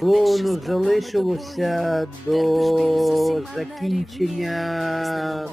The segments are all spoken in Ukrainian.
Воно залишилося до закінчення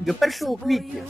до 1 квітня.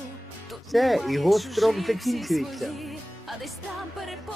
Все, його строк закінчується.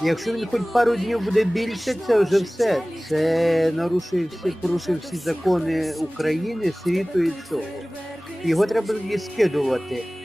Якщо він хоч пару днів буде більше, це вже все. Це нарушує всі, порушує всі закони України, світу і всього. Його треба скидувати.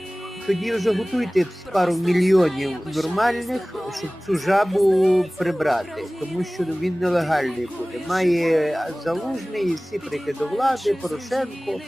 Тоді вже готуйте пару мільйонів нормальних, щоб цю жабу прибрати, тому що він нелегальний буде. Має залужний всі прийти до влади, Порошенко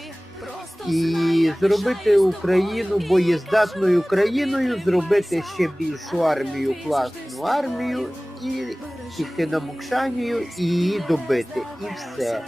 і зробити Україну боєздатною країною, зробити ще більшу армію, класну армію і піти на Мокшанію і її добити. І все.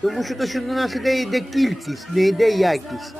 Тому що то, що на нас іде, йде кількість, не йде якість.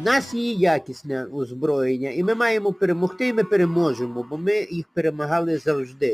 В нас є якісне озброєння, і ми маємо перемогти, і ми переможемо, бо ми їх перемагали завжди.